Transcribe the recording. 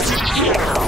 Here.